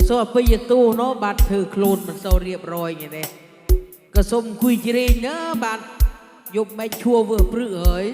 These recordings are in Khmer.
ก็โซ่ไปยตู้เนาะบาดเธอโคลนมันโซ่เรียบร้อยอย่างนี้กระสมคุยจีรีเนาะบาดยบไม่ชัวเวอร์ปรือเอ๋ย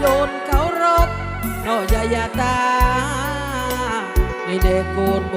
โยนเขารอนอใหญ่ตาในเด็กโกนโม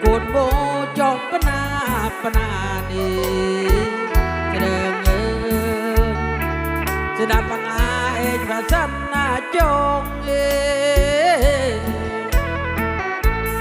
โกนโบจอกปนาปนานีเจริญเงินจะดับปังอาเองพระสันนาจงเอ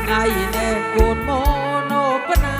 ไงแน่โกนโมโนปนา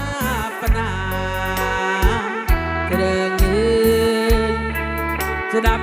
ปนาเจริญเงินจะดับ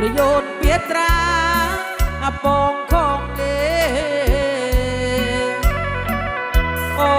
រយោនពាត្រាអពងខងអេអូ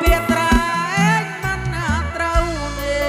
ពាត្រាអេងមិនណាត្រូវទេ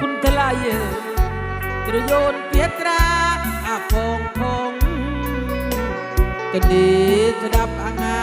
គុណថ្លៃអើយក្រយោនពាត្រាអពងខងទៅនេះស្ដាប់អងា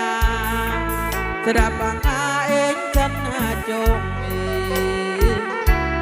ស្រាប់បាងអាអេងចិនអាជោគអេ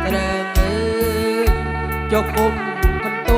ត្រឹងអើយចុកគុំ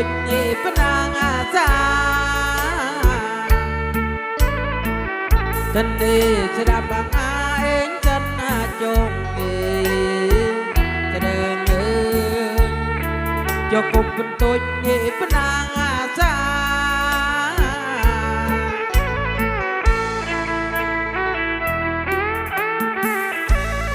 បន្ទួចញេបណាងអាសាចិនទេស្រាប់បាងអាអេងចិនអាជោគអេត្រឹងអើយចុកគុំបន្ទួចញេបណាង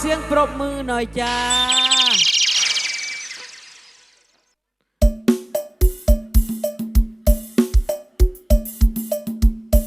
เสียงปรบมือหน่อยจ้า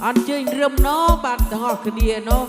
អញ្ជើញរឹមណោបាទទាំងអស់គ្នាណោ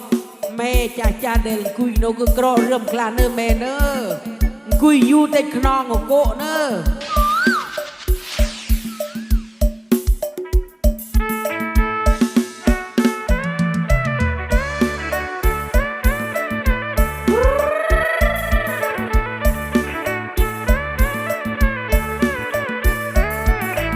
ម៉ែចាស់ចាស់ដែលអង្គុយនៅគឺក្ររឹមខ្លះនៅម៉ែនើអង្គុយយូរតែខ្នងកក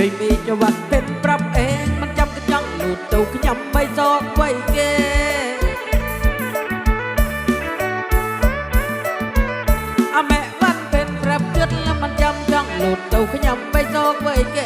ใจมีจวัดเป็นปรับเอง มันจำกันยังหนูเต่าขยำไปซอกไว้เกอาแม่วันเป็นปรับเกิดแล้วมันจำจังหลุดเต่าขยำไปซอกไว้เก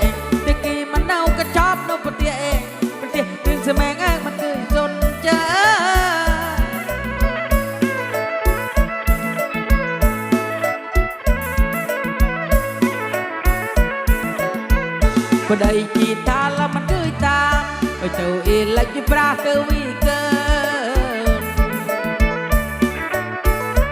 អ៊ីលិចប្រាស់ទៅវីកើ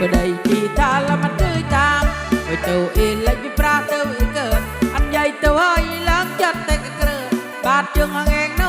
ប្តីជីតាលមិនគឺតាមបើទៅអ៊ីលិចប្រាស់ទៅវីកើអញយាយទៅហើយឡើងចិត្តតែកក្រើបាទជើងហងែង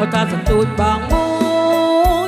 អូតាសន្ទូចបងមួ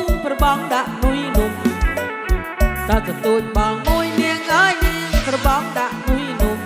យប្របងដាក់នុយនំតាសន្ទូចបងមួយនាងអើយនាងប្របងដាក់នុយនំ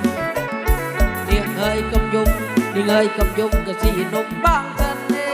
នាងអើយកុំយំនាងអើយកុំយំក៏ស៊ីនំបងសិនទេ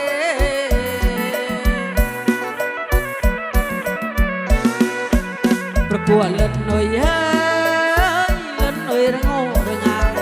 ប្រគួលិននុយហើយលិននុយរងោរងាង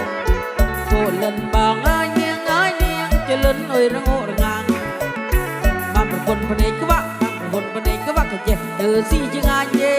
គួលិនបងអើយនាងអើយនាងជលិននុយរងោរងា ងបានប្រពន្ធភ្នែកក្បាក់បានប្រពន្ធភ្នែកក្បាក់ក៏ចេះទៅស៊ីជាងអាចទេ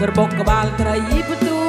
ក្របកក្បាលត្រីបន្ទួ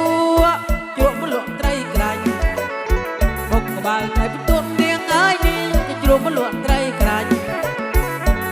ជ្រក់មលក់ត្រីក្រាញ់បុកក្បាលត្រីបន្ទួនាងអើយនាងក៏ជ្រក់មលក់ត្រីក្រាញ់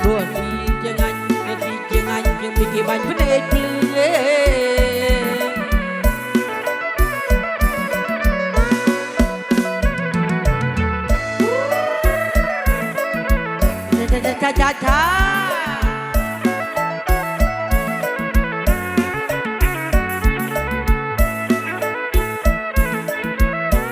ព្រោះទីជាងាញ់នៅទីជាងាញ់ជាងពីគេបាញ់ភ្នែកភ្លឺ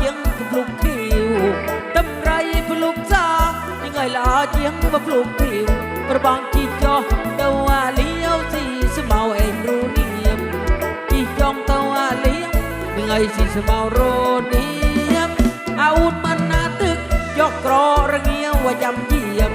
chiến lục thiêu tâm rai lục xa những người là chiến và lục thiêu và bằng chỉ cho đâu à liêu gì sẽ mau em ru niệm chỉ trong tàu à liêu những người gì sẽ mau ru niệm à út mà na tức cho cro răng yêu và dầm diệm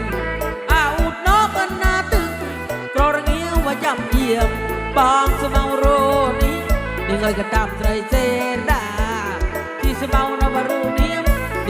à út nó mà na tức cro răng yêu và dầm diệm bằng sẽ mau ru niệm những người cả đam trời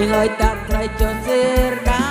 ที่ลยตามใครจนเสียดา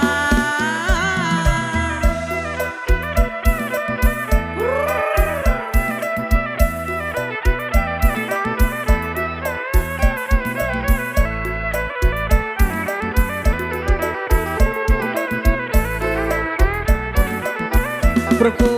ประก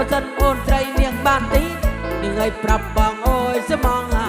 បើសិនអូនត្រីនាងបានទីនាងឲ្យប្រាប់បងអើយសមងហា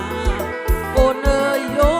អូនអើយយោ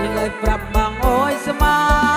នាងឲ្យប្រាប់បងអើយសម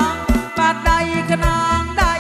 ងបាត់ដៃកណាងដៃ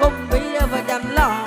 គុំវាវាយ៉ាងឡង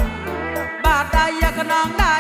បាត់ដៃកណាងដៃ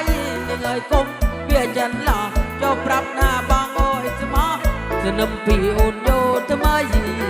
នាងឲ្យគុំវាយ៉ាងឡងចូលប្រាប់ណាបងអើយសមងសនឹមពីអូនយោថ្មី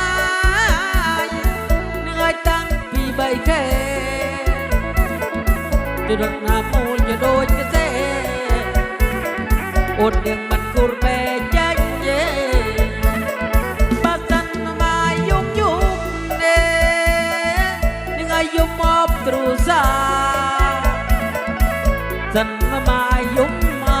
มายุ่มมา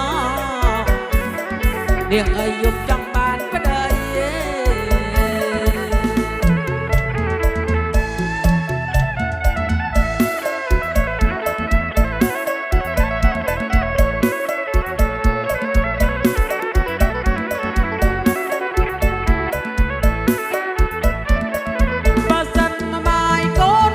เลี้ยงอายุจัง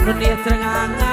dunia serangan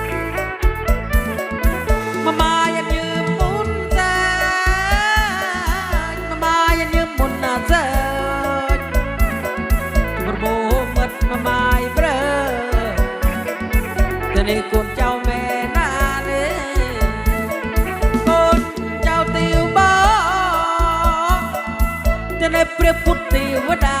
พุทธิทวดา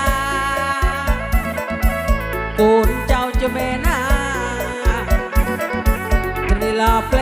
โกนเจ้าจะแม่นาตรีลาเปล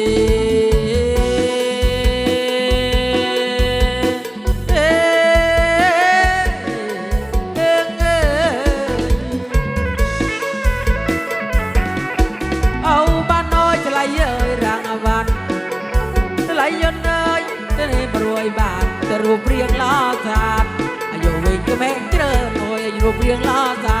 ลูกเลี้ยงลาสา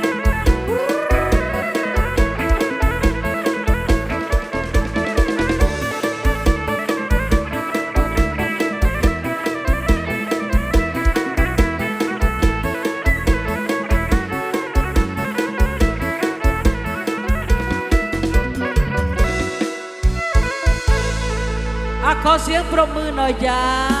olhar.